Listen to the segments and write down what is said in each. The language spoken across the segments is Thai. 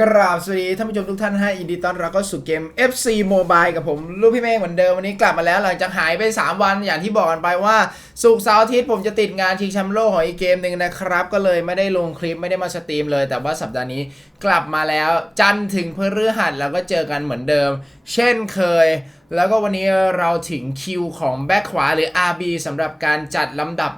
กราบสวัสดีท่านผู้ชมทุกท่านฮะอินดีต้อนรับเข้าสู่เกม FC Mobile กับผมลูกพี่เมฆเหมือนเดิมวันนี้กลับมาแล้วหลังจากหายไป 3 วันอย่างที่บอกกันไปว่าสุกเสาร์อาทิตย์ผมจะติดงานชิงแชมป์โลกของอีกเกมหนึ่งนะครับ ก็เลยไม่ได้ลงคลิปไม่ได้มาสตรีมเลย แต่ว่าสัปดาห์นี้ กลับมาแล้ว จันถึงพฤหัสแล้วก็เจอกันเหมือนเดิม เช่นเคย แล้วก็วันนี้เราถึงคิวของแบ็คขวาหรือ RB สำหรับการจัดลำดับ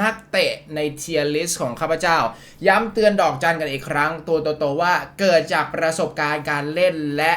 นักเตะในเทียร์ลิสต์ของข้าพเจ้า ย้ำเตือนดอกจันกันอีกครั้ง ตัวโตๆว่าเกิดจากประสบการณ์การเล่นและ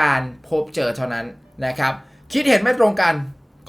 การพบเจอเท่านั้นนะครับ คิดเห็นไม่ตรงกัน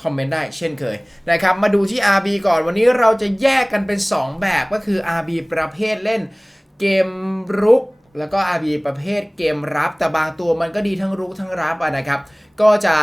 คอมเมนต์ได้เช่นเคยนะครับ มาดูที่ RB ก่อนวันนี้เราจะแยกกันเป็น 2 แบบก็คือ RB ประเภทเล่นเกมรุก แล้วก็ RB ประเภทเกมรับ แต่บางตัวมันก็ดีทั้งรุกทั้งรับะนะครับ ก็จะ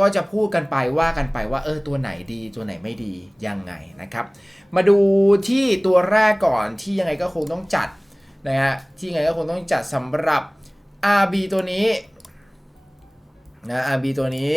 ก็จะพูดกันไปว่ากันไปว่าเออตัวไหนดีตัวไหนไม่ดียังไงนะครับ มาดูที่ตัวแรกก่อนที่ยังไงก็คงต้องจัดนะฮะที่ยังไงก็คงต้องจัดสำหรับ RB ตัวนี้นะ RB ตัวนี้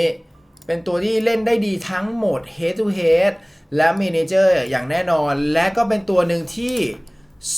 เป็นตัวที่เล่นได้ดีทั้งโหมด head to head และ manager อย่างแน่นอน และก็เป็นตัวหนึ่งที่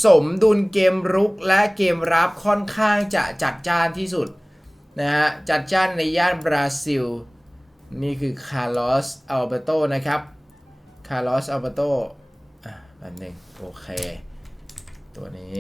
สมดุลเกมรุกและเกมรับค่อนข้างจะจัดจ้านที่สุดนะฮะจัดจ้านในย่านบราซิล นี่คือคาร์ลอสอัลเบโตนะครับคาร์ลอสอัลเบโตอะอันหนึ่งโอเค ตัวนี้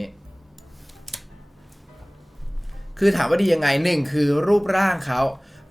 คือถามว่าดียังไงหนึ่งคือรูปร่างเขา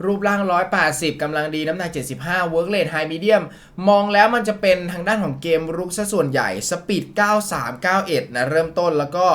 รูปร่าง 180กำลังดีน้ำหนัก 75 work rate high medium มองแล้วมันจะเป็นทางด้านของเกมรุกซะส่วนใหญ่สปีด 93 91 นะเริ่มต้นแล้วก็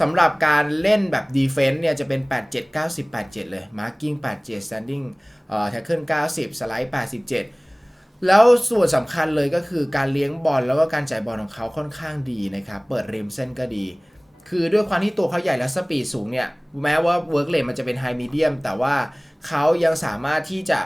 สำหรับการเล่นแบบ defense เนี่ยจะเป็น 87 90 87 เลย marking 87 standing เอ่อ tackle 90 slide 87 แล้วส่วนสำคัญเลยก็คือการเลี้ยงบอลแล้วก็การจ่ายบอลของเขาค่อนข้างดีนะครับ เปิดริมเส้นก็ดี คือด้วยความที่ตัวเขาใหญ่และสปีดสูงเนี่ย แม้ว่าเวิร์กเล e มันจะเป็นไฮมีเดียมแต่ว่า เขายังสามารถที่จะ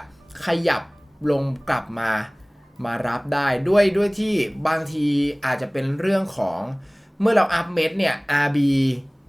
ขยับลงกลับมามารับได้ด้วยด้วยที่บางทีอาจจะเป็นเรื่องของเมื่อเราอัพเม็ดเนี่ย RB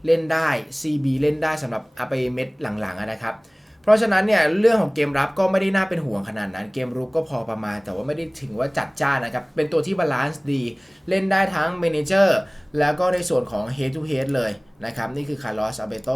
เล่นได้ CB เล่นได้สำหรับอัพไปเม็ดหลังๆนะครับ เพราะฉะนั้นเนี่ยเรื่องของเกมรับก็ไม่ได้น่าเป็นห่วงขนาดนั้น เกมรุกก็พอประมาณ แต่ว่าไม่ได้ถึงว่าจัดจ้านนะครับ เป็นตัวที่บาลานซ์ดี เล่นได้ทั้งเมนเจอร์แล้วก็ในส่วนของ Head to Head เลยนะครับ นี่คือคาร์ลอสอาเบโต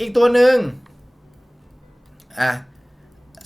อีกตัวหนึ่ง อะ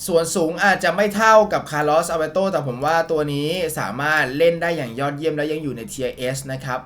ส่วนสูงอาจจะไม่เท่ากับคาร์ลอสอาเบโตแต่ผมว่าตัวนี้สามารถเล่นได้อย่างยอดเยี่ยมและยังอยู่ใน Tier S นะครับ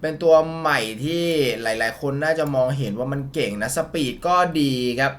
เป็นตัวใหม่ที่หลายๆ คนน่าจะมองเห็นว่ามันเก่งนะ สปีดก็ดีครับ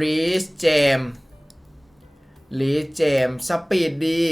รีสเจมรีสเจมสปีดดี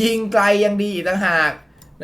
ยิงไกลยังดีอีกต่างหาก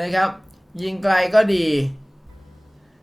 นะครับ ยิงไกลก็ดี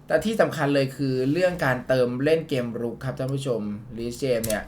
แต่ที่สำคัญเลยคือเรื่องการเติมเล่นเกมรุกครับท่านผู้ชมรีสเจมเนี่ย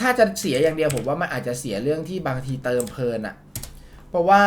ถ้าจะเสียอย่างเดียวผมว่ามันอาจจะเสียเรื่องที่บางทีเติมเพลินอะเพราะว่า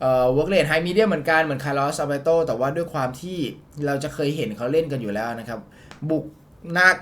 เอ่อ work rate high medium เหมือนกันเหมือนคาร์ลอสซาเบโตแต่ว่าด้วยความที่เราจะเคยเห็นเขาเล่นกันอยู่แล้วนะครับ บุกหนัก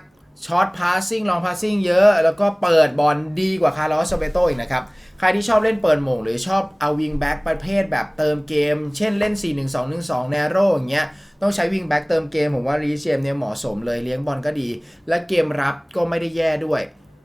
ช็อตพาสซิ่งลองพาสซิ่งเยอะ แล้วก็เปิดบอลดีกว่าคาร์ลอสซาเบโตอีกนะครับ ใครที่ชอบเล่นเปิดหม่งหรือชอบเอาวิงแบ็กประเภทแบบเติมเกม เช่นเล่น 4 1 2 1 2 n a r r o w อย่างเงี้ยต้องใช้วิงแบ็กเติมเกม ผมว่ารีเจมเนี่ยเหมาะสมเลยเลี้ยงบอลก็ดี และเกมรับก็ไม่ได้แย่ด้วย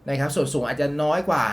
นะครับส่วนสูงอาจจะน้อยกว่า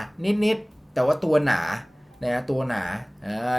นิดๆ แต่ว่าตัวหนานะตัวหนา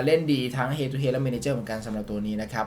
เล่นดีทั้ง Head to Head และ Manager เหมือนกันสำหรับตัวนี้นะครับ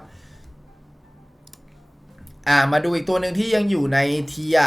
อ่ามาดูอีกตัวหนึ่งที่ยังอยู่ในเทีย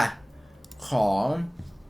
ของ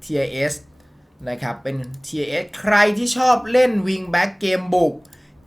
TIS นะครับเป็น TIS ใครที่ชอบเล่นวิงแบ็กเกมบุก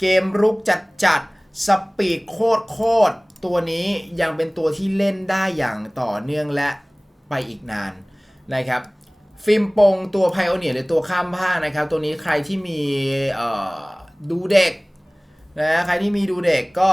เกมรุกจัดจัดสปีดโคตรโคตรตัวนี้ยังเป็นตัวที่เล่นได้อย่างต่อเนื่องและไปอีกนานนะครับ ฟิล์มปงตัวไพโอเนียหรือตัวข้ามภานะครับ ตัวนี้ใครที่มีดูเด็กนะใครที่มีดูเด็กก็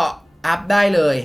อัพได้เลย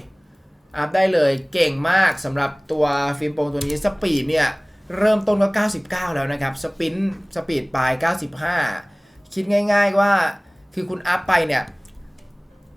อัพได้เลยเก่งมากสำหรับตัวฟิล์มโปงตัวนี้สปีดเนี่ย เริ่มต้นก็ 99 แล้วนะครับ สปินสปีดปลาย 95 คิดง่าย ๆว่าคือคุณอัพไปเนี่ย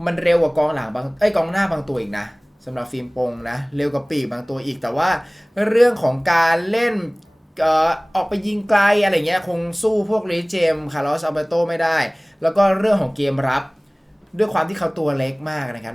มันเร็วกว่ากองหลังบางไอ้กองหน้าบางตัวอีกนะสำหรับฟิล์มโปงนะ เร็วกว่าปีกบางตัวอีกแต่ว่าเรื่องของการเล่น ออกไปยิงไกลอะไรเงี้ยคงสู้พวกรีเจมคาร์ลอสอัลเบโตไม่ได้ แล้วก็เรื่องของเกมรับ ด้วยความที่เขาตัวเล็กมากนะครับ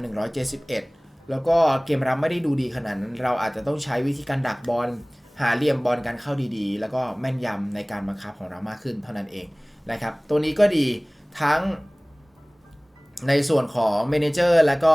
171 แล้วก็เกมรับไม่ได้ดูดีขนาดนั้น เราอาจจะต้องใช้วิธีการดักบอลหาเหลี่ยมบอลการเข้าดีๆ แล้วก็แม่นยำในการบังคับของเรามากขึ้นเท่านั้นเองนะครับ ตัวนี้ก็ดีทั้งในส่วนของ Manager แล้วก็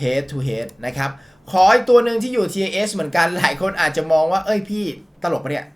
Head to Head นะครับ ขออีกตัวหนึ่งที่อยู่ TS เหมือนกันหลายคนอาจจะมองว่า เอ้ยพี่ ตลกปะเนี่ย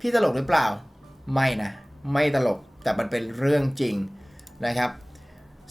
พี่ตลกหรือเปล่า ไม่นะ ไม่ตลก แต่มันเป็นเรื่องจริงนะครับ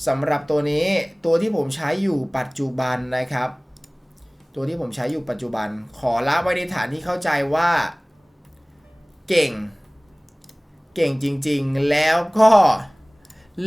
สำหรับตัวนี้ตัวที่ผมใช้อยู่ปัจจุบันนะครับ ตัวที่ผมใช้อยู่ปัจจุบัน ขอละไว้ในฐานที่เข้าใจว่า เก่ง เก่งจริงๆ แล้วก็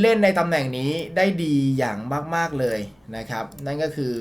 เล่นในตำแหน่งนี้ได้ดีอย่างมากๆเลยนะครับ นั่นก็คือ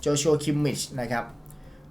โจชัวคิมมิชนะครับ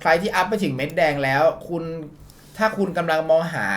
ใครที่อัพไปถึงเม็ดแดงแล้ว คุณ ถ้าคุณกำลังมองหา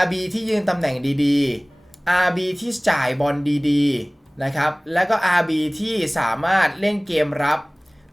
RB ที่ยืนตำแหน่งดีๆ RB ที่จ่ายบอลดีๆนะครับ แล้วก็ RB ที่สามารถเล่นเกมรับ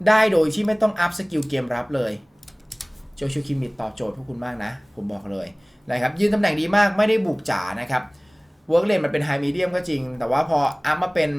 ได้โดยที่ไม่ต้องอัพสกิลเกมรับเลยโจชูคิมมิตตอบโจทย์พวกคุณมากนะ ผมบอกเลยนะครับยืนตำแหน่งดีมากไม่ได้บุกจ๋านะครับเวิร์กเลนมันเป็นไฮมีเดียมก็จริง แต่ว่าพออัพมาเป็น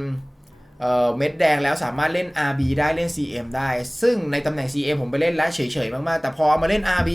เม็ดแดงแล้วสามารถเล่น RB ได้เล่น CM ได้ ซึ่งในตำแหน่ง CM ผมไปเล่นแล้วเฉยๆมากๆ แต่พอเอามาเล่น RB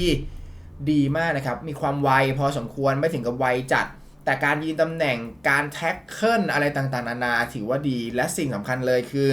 ดีมากนะครับ มีความไวพอสมควรไม่ถึงกับไวจัด แต่การยืนตำแหน่งการแท็กเกิลอะไรต่างๆ นานาถือว่าดี และสิ่งสำคัญเลยคือ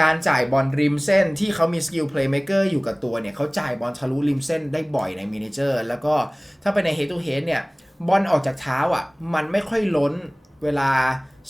การจ่ายบอลริมเส้นที่เขามีสกิลเพลย์เมเกอร์อยู่กับตัวเนี่ยเขาจ่ายบอลทะลุริมเส้นได้บ่อยในมินิเจอร์ แล้วก็ถ้าไปใน head to head เนี่ยบอลออกจากเท้าอะมันไม่ค่อยล้นเวลา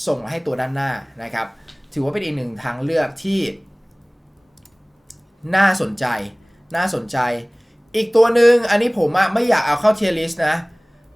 ส่งมาให้ตัวด้านหน้านะครับ ถือว่าเป็นอีกหนึ่งทางเลือกที่น่าสนใจ น่าสนใจ อีกตัวหนึ่งอันนี้ผมอะไม่อยากเอาเข้าเทียร์ลิสต์นะ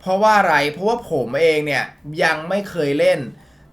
เพราะว่าอะไร เพราะว่าผมเองเนี่ยยังไม่เคยเล่น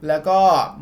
แล้วก็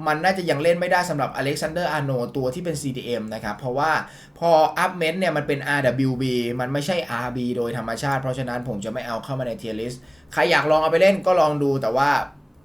มันน่าจะยังเล่นไม่ได้สำหรับอเล็กซานเดอร์อาโนตัวที่เป็น CDM นะครับ เพราะว่าพออัพเมนต์เนี่ยมันเป็น RWB มันไม่ใช่ RB โดยธรรมชาติ เพราะฉะนั้นผมจะไม่เอาเข้ามาในเทียร์ลิสต์ ใครอยากลองเอาไปเล่นก็ลองดู แต่ว่า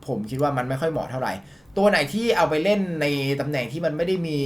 ผมคิดว่ามันไม่ค่อยเหมาะเท่าไหร่ ตัวไหนที่เอาไปเล่นในตำแหน่งที่มันไม่ได้มี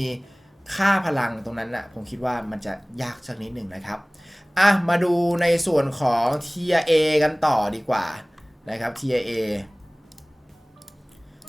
ค่าพลังตรงนั้นน่ะผมคิดว่ามันจะยากสักนิดหนึ่งนะครับ อะมาดูในส่วนของ Tier A กันต่อดีกว่านะครับ Tier A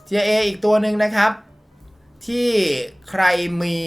Tier A อีกตัวหนึ่งนะครับ ที่ใครมี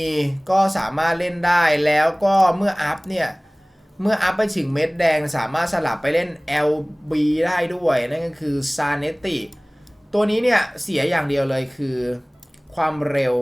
ก็สามารถเล่นได้แล้วก็เมื่ออัพเนี่ยเมื่ออัพไปถึงเม็ดแดงสามารถสลับไปเล่น LB ได้ด้วย นั่นก็คือ s a n e t i ตัวนี้เนี่ยเสียอย่างเดียวเลยคือความเร็ว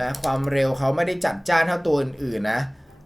นะความเร็วเขาไม่ได้จัดจ้านเท่าตัวอื่นๆนะ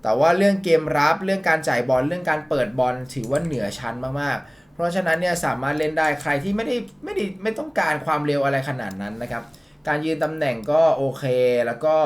แต่ว่าเรื่องเกมรับเรื่องการจ่ายบอลเรื่องการเปิดบอลถือว่าเหนือชั้นมากๆ เพราะฉะนั้นเนี่ยสามารถเล่นได้ใครที่ไม่ได้ไม่ได้ไม่ต้องการความเร็วอะไรขนาดนั้นนะครับ การยืนตำแหน่งก็โอเค แล้วก็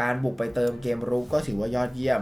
การบุกไปเติมเกมรุกก็ถือว่ายอดเยี่ยม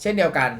เช่นเดียวกัน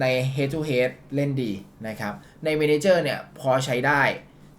ใน head to head เล่นดีนะครับ ใน manager เนี่ยพอใช้ได้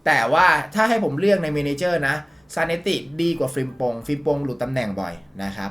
แต่ว่าถ้าให้ผมเลือกใน manager นะซาเนติดีกว่าฟริมปงฟริมปงหลุดตำแหน่งบ่อยนะครับ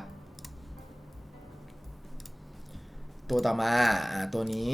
ตัวต่อมาอ่าตัวนี้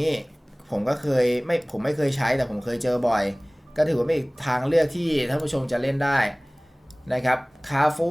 ผมก็เคยไม่ผมไม่เคยใช้แต่ผมเคยเจอบ่อย ก็ถือว่าเป็นอีกทางเลือกที่ท่านผู้ชมจะเล่นได้นะครับคาฟู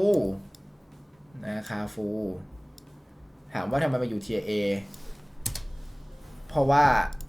นะคาฟูถามว่าทำไมมาอยู่ Tier A เพราะว่า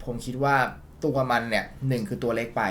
ผมคิดว่าตัวมันเนี่ยหนึ่งคือตัวเล็กไป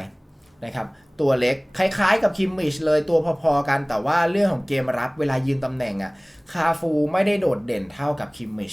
นะครับ ตัวเล็กคล้ายๆกับคิมมิชเลยตัวพอๆกันแต่ว่าเรื่องของเกมรับเวลายืนตำแหน่งอะคาฟูไม่ได้โดดเด่นเท่ากับคิมมิช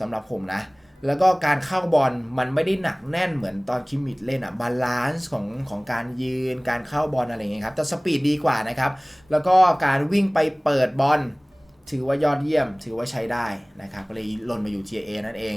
สำหรับผมนะ แล้วก็การเข้าบอลมันไม่ได้หนักแน่นเหมือนตอนคิมมิชเล่นอะบาลานซ์ของของการยืน การเข้าบอลอะไรเงี้ยครับแต่สปีดดีกว่านะครับ แล้วก็การวิ่งไปเปิดบอลถือว่ายอดเยี่ยม ถือว่าใช้ได้นะครับเลยหล่นมาอยู่ TA นั่นเอง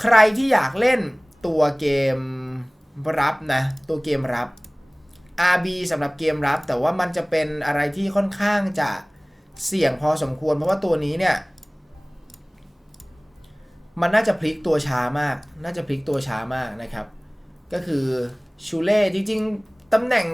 ใครที่อยากเล่นตัวเกมรับนะ ตัวเกมรับ RB สำหรับเกมรับ แต่ว่ามันจะเป็นอะไรที่ค่อนข้างจะเสี่ยงพอสมควร เพราะว่าตัวนี้เนี่ย มันน่าจะพลิกตัวช้ามาก น่าจะพลิกตัวช้ามากนะครับ ก็คือชูเล่จริงๆตำแหน่ง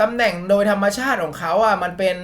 ตำแหน่งโดยธรรมชาติของเขาอะมันเป็น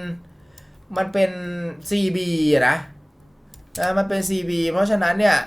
มันเป็น CB อะนะนะมันเป็น CB เพราะฉะนั้นเนี่ย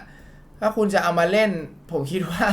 ถ้าคุณจะเอามาเล่น ผมคิดว่า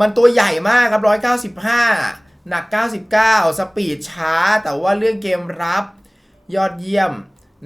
มันตัวใหญ่มากครับ 195 หนัก 99 สปีดช้า แต่ว่าเรื่องเกมรับยอดเยี่ยม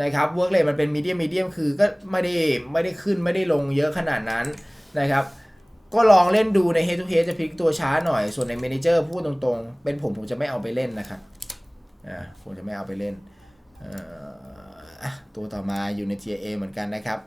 นะครับเวิร์กเลยมันเป็นมีเดียมมีเดียมคือก็ไม่ได้ไม่ได้ขึ้นไม่ได้ลงเยอะขนาดนั้นนะครับก็ลองเล่นดูใน Head to Head จะพลิกตัวช้าหน่อย ส่วนใน Manager พูดตรงๆ เป็นผมผมจะไม่เอาไปเล่นนะครับอ่าผมจะไม่เอาไปเล่นเอ่อตัวต่อมาอยู่ใน Tier A เหมือนกันนะครับ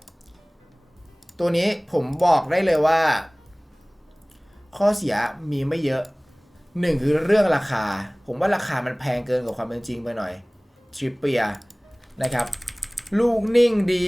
ตัวนี้ผมบอกได้เลยว่า ข้อเสียมีไม่เยอะหนึ่งคือเรื่องราคา ผมว่าราคามันแพงเกินกว่าความเป็นจริงไปหน่อยทริปเปีย นะครับ ลูกนิ่งดี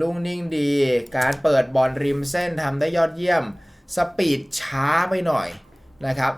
ลูกนิ่งดี การเปิดบอลริมเส้นทำได้ยอดเยี่ยม สปีดช้าไปหน่อยนะครับ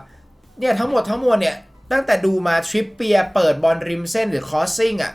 เนี่ยทั้งหมดทั้งมวลเนี่ยตั้งแต่ดูมาทริปเปียเปิดบอลริมเส้นหรือคอสซิ่งอะ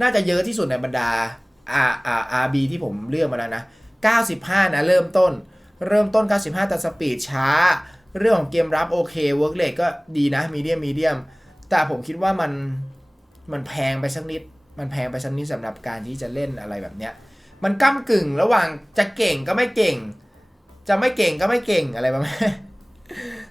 น่าจะเยอะที่สุดในบรรดา R R R B ที่ผมเลือกมาแล้วนะ 95 นะ เริ่มต้น เริ่มต้น 95 แต่สปีดช้า เรื่องของเกมรับโอเคเวิร์กเลทก็ดีนะมีเดียมมีเดียมแต่ผมคิดว่ามัน มันแพงไปสักนิด มันแพงไปสักนิดสำหรับการที่จะเล่นอะไรแบบเนี้ย มันก้ากึ่งระหว่างจะเก่งก็ไม่เก่ง จะไม่เก่งก็ไม่เก่งอะไรประมาณ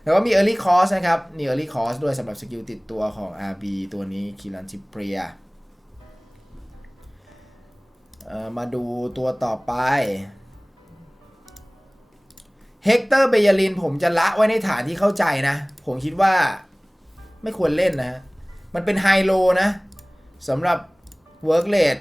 แต่ว่ามี Early Cost นะครับ มี Early Cost ด้วยสำหรับสกิลติดตัวของ RB ตัวนี้คิรันทิเปรียมาดูตัวต่อไปเฮกเตอร์เบยลินผมจะละไว้ในฐานที่เข้าใจนะ ผมคิดว่าไม่ควรเล่นนะ มันเป็นไฮโลนะสำหรับเวิร์กเลด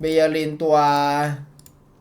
เบียลินตัว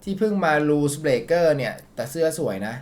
ที่เพิ่งมาลูสเบรกเกอร์เนี่ย แต่เสื้อสวยนะ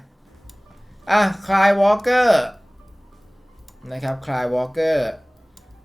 อะคลายวอล์กเกอร์นะครับคลายวอล์กเกอร์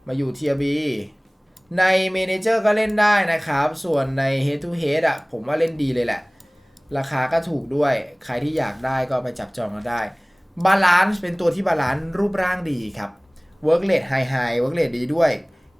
มาอยู่เทียบีในเมเนเจอร์ก็เล่นได้นะครับ ส่วนใน Head to Head อะ ผมว่าเล่นดีเลยแหละ ราคาก็ถูกด้วย ใครที่อยากได้ก็ไปจับจองก็ได้บาลานซ์เป็นตัวที่บาลานซ์รูปร่างดีครับ เวิร์กเลดไฮไฮเวิร์กเลดดีด้วย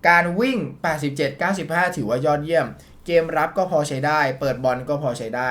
การวิ่ง 87 95 ถือว่ายอดเยี่ยม เกมรับก็พอใช้ได้ เปิดบอลก็พอใช้ได้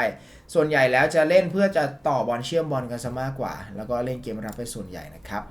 ส่วนใหญ่แล้วจะเล่นเพื่อจะต่อบอลเชื่อมบอลกันซะมากกว่า แล้วก็เล่นเกมรับเป็นส่วนใหญ่นะครับ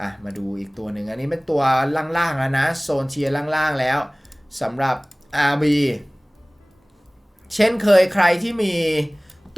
อะมาดูอีกตัวหนึ่งอันนี้เป็นตัวล่างๆแล้วนะ โซนเชียร์ล่างๆแล้วสำหรับ RB เช่นเคยใครที่มี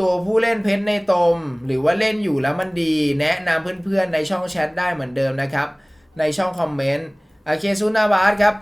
ตัวผู้เล่นเพชรในตม หรือว่าเล่นอยู่แล้วมันดี แนะนำเพื่อนๆในช่องแชทได้เหมือนเดิมนะครับ ในช่องคอมเมนต์โอเคซูนาบาสครับ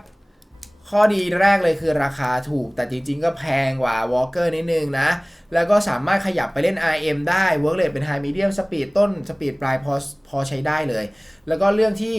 ข้อดีแรกเลยคือราคาถูก แต่จริงๆ ก็แพงกว่าวอลเกอร์นิดนึงนะ แล้วก็สามารถขยับไปเล่น RM ได้เวิร์กเลทเป็นไฮมีเดียมสปีดต้นสปีดปลายพอพอใช้ได้เลย แล้วก็เรื่องที่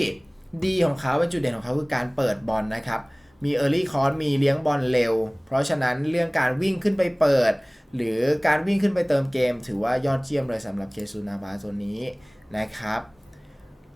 ดีของเขาเป็นจุดเด่นของเขาคือการเปิดบอลนะครับมี Early c o ร์มีเลี้ยงบอลเร็ว เพราะฉะนั้นเรื่องการวิ่งขึ้นไปเปิด หรือการวิ่งขึ้นไปเติมเกม ถือว่ายอดเยี่ยมเลยสำหรับเคซูนาบาตัวนี้นะครับ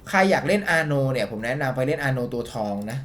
ใครอยากเล่นอาโนเนี่ยผมแนะนำไปเล่นอาโนตัวทองนะ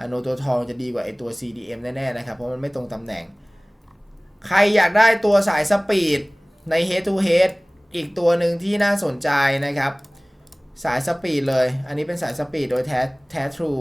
อาโนตัวทองจะดีกว่าไอตัว CDM แน่ๆนะครับ เพราะมันไม่ตรงตำแหน่ง ใครอยากได้ตัวสายสปีดใน Head to Head อีกตัวหนึ่งที่น่าสนใจนะครับ สายสปีดเลย อันนี้เป็นสายสปีดโดยแท้แท้ทรู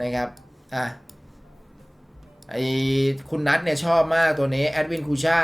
นะครับ อะ ไอคุณนัทเนี่ยชอบมากตัวนี้แอดวินคูชา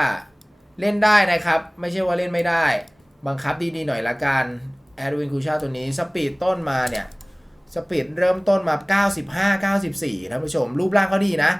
เล่นได้นะครับ ไม่ใช่ว่าเล่นไม่ได้ บังคับดีๆหน่อยละกันแอดวินคูชาตัวนี้สปีดต้นมาเนี่ยสปีดเริ่มต้นมา 95 94ท่านผู้ชม รูปร่างก็ดีนะ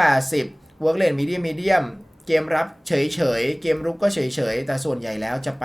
180 เวิร์กเลนมีเดียมมีเดียมเกมรับเฉยๆเกมรุกก็เฉยๆแต่ส่วนใหญ่แล้วจะไป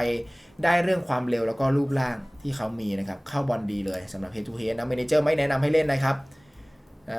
ได้เรื่องความเร็วแล้วก็รูปร่างที่เขามีนะครับ เข้าบอลดีเลยสำหรับ Head to Head นะเมนเจอร์ไม่แนะนำให้เล่นนะครับ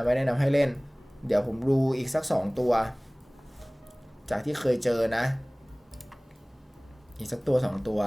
ไม่แนะนำให้เล่น เดี๋ยวผมดูอีกสัก2ตัว จากที่เคยเจอนะ อีกสักตัว2ตัว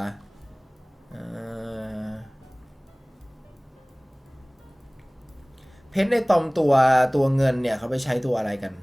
เพชรในตอมตัวตัวเงินเนี่ยเขาไปใช้ตัวอะไรกัน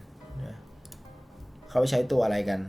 เขาไปใช้ตัวอะไรกัน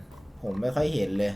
ผมไม่ค่อยเห็นเลย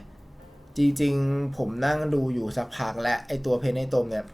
จริงๆ ผมนั่งดูอยู่สักพักและไอตัวเพชรในตมเนี่ย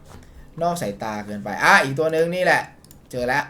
นอกสายตาเกินไป อะอีกตัวนึงนี่แหละ เจอแล้ว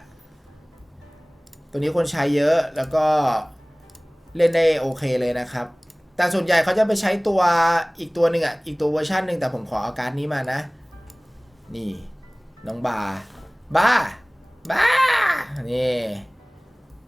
ตัวนี้คนใช้เยอะแล้วก็เล่นได้โอเคเลยนะครับ แต่ส่วนใหญ่เขาจะไปใช้ตัวอีกตัวหนึ่งอะ อีกตัวเวอร์ชันหนึ่งแต่ผมขอเอาการ์ดนี้มานะ นี่ น้องบาบ้าบ้านี่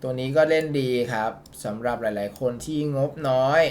ตัวนี้ก็เล่นดีครับสำหรับหลายๆ คนที่งบน้อย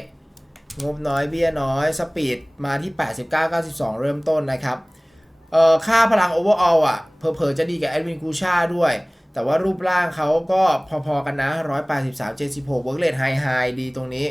งบน้อยเบี้ยน้อย สปีดมาที่ 89 92 เริ่มต้นนะครับ เอ่อ ค่าพลังโอเวอร์ออลอะเผลอจะดีกับแอดวินกูชาด้วย แต่ว่ารูปร่างเขาก็พอๆกันนะ 183 76เวิร์กเลทไฮไฮดีตรงนี้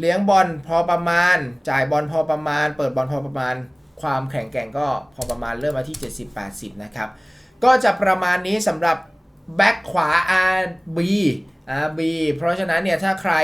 เลี้ยงบอลพอประมาณ จ่ายบอลพอประมาณ เปิดบอลพอประมาณ ความแข็งแกร่งก็พอประมาณเริ่มมาที่ 70-80 นะครับ ก็จะประมาณนี้สำหรับแบ็คขวา RB RB เพราะฉะนั้นเนี่ยถ้าใคร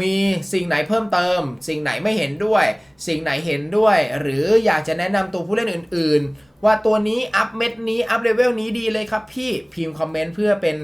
มีสิ่งไหนเพิ่มเติม สิ่งไหนไม่เห็นด้วย สิ่งไหนเห็นด้วย หรืออยากจะแนะนำตัวผู้เล่นอื่นๆ ว่าตัวนี้อัพเม็ดนี้อัพเลเวลนี้ดีเลยครับพี่พิมพ์คอมเมนต์เพื่อเป็น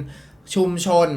ชุมชน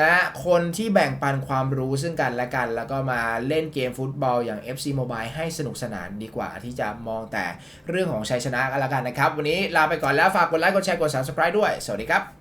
นะคนที่แบ่งปันความรู้ซึ่งกันและกัน แล้วก็มาเล่นเกมฟุตบอลอย่าง FC Mobile ให้สนุกสนานดีกว่าที่จะมองแต่เรื่องของชัยชนะกันละกันนะครับ วันนี้ลาไปก่อนแล้วฝากกดไลค์กดแชร์กด Subscribe ด้วย สวัสดีครับ